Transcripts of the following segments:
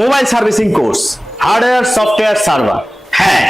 Mobile servicing course, hardware, software, server. হ্যাঁ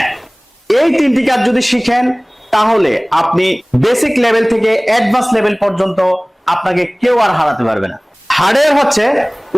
এই তিনটি কাজ যদি শিখেন, তাহলে আপনি বেসিক লেভেল থেকে অ্যাডভান্স লেভেল পর্যন্ত আপনাকে কেউ আর হারাতে পারবে না। হার্ডওয়্যার হচ্ছে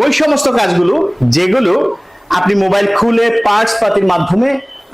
ওই সমস্ত কাজগুলো যেগুলো আপনি মোবাইল খুলে পার্টস পাতির মাধ্যমে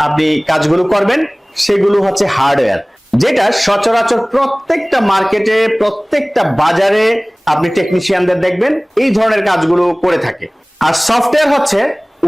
আপনি কাজগুলো করবেন, সেগুলো হচ্ছে হার্ডওয়্যার, যেটা সচরাচর প্রত্যেকটা মার্কেটে, প্রত্যেকটা বাজারে আপনি টেকনিশিয়ানদের দেখবেন, এই ধরনের কাজগুলো করে থাকে। আর সফটওয়্যার হচ্ছে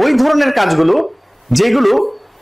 ওই ধরনের কাজগুলো যেগুলো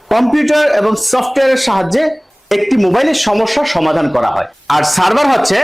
কম্পিউটার এবং সফটওয়্যারের সাহায্যে একটি মোবাইলের সমস্যা সমাধান করা হয়। আর সার্ভার হচ্ছে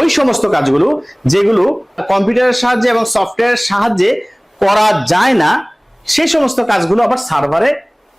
ওই সমস্ত কাজগুলো যেগুলো কম্পিউটারের সাহায্যে এবং সফটওয়্যারের সাহায্যে করা যায় না সেই সমস্ত কাজগুলো আবার সার্ভারে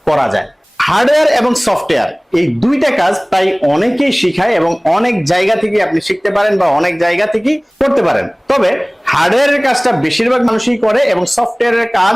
করা যায়। হার্ডওয়্যার এবং সফটওয়্যার। এই দুইটা কাজ তাই অনেকেই শিখায় এবং অনেক জায়গা থেকে আপনি শিখতে পারেন বা অনেক জায়গা থেকেই করতে পারেন। তবে হার্ডওয়্যারের কাজটা বেশিরভাগ মানুষই করে এবং সফটওয়্যারের কাজ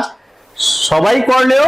সবাই করলেও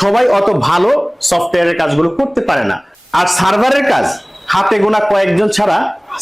সবাই অত ভালো সফটওয়্যারের কাজগুলো করতে পারে না। আর সার্ভারের কাজ, হাতে গোনা কয়েকজন ছাড়া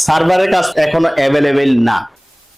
সার্ভারের কাজ এখনও অ্যাভেলেবেল না।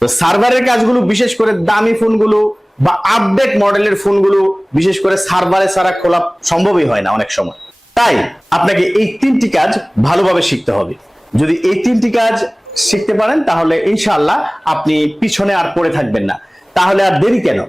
তো সার্ভারের কাজগুলো বিশেষ করে দামি ফোনগুলো বা আপডেট মডেলের ফোনগুলো বিশেষ করে সার্ভারে ছাড়া খোলা সম্ভবই হয় না অনেক সময়। তাই আপনাকে এই তিনটি কাজ ভালোভাবে শিখতে হবে। যদি এই তিনটি কাজ শিখতে পারেন, তাহলে ইনশাআল্লাহ আপনি পিছনে আর পড়ে থাকবেন না। তাহলে আর দেরি কেন?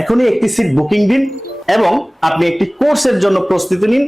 এখনই একটি সিট বুকিং দিন এবং আপনি একটি কোর্সের জন্য প্রস্তুতি নিন।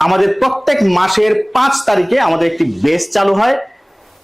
আমাদের প্রত্যেক মাসের পাঁচ তারিখে আমাদের একটি বেচ চালু হয়।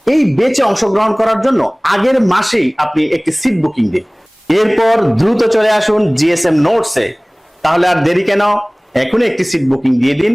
এই বেচে অংশগ্রহণ করার জন্য আগের মাসেই আপনি একটি সিট বুকিং দিন। এরপর দ্রুত চলে আসুন জিএসএম নোটসে তাহলে আর দেরি কেন? এখনই একটি সিট বুকিং দিয়ে দিন।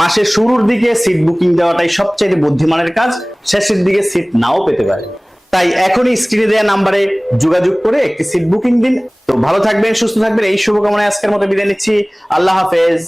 মাসের শুরুর দিকে সিট বুকিং দেওয়াটাই সবচেয়ে বুদ্ধিমানের কাজ। শেষের দিকে সিট নাও পেতে পারে তাই এখনই স্ক্রিনে দেওয়া নাম্বারে যোগাযোগ করে একটি সিট বুকিং দিন। তো ভালো থাকবেন, সুস্থ থাকবেন। এই শুভকামনায় আজকের মতো বিদায় নিচ্ছি। আল্লাহ হাফেজ।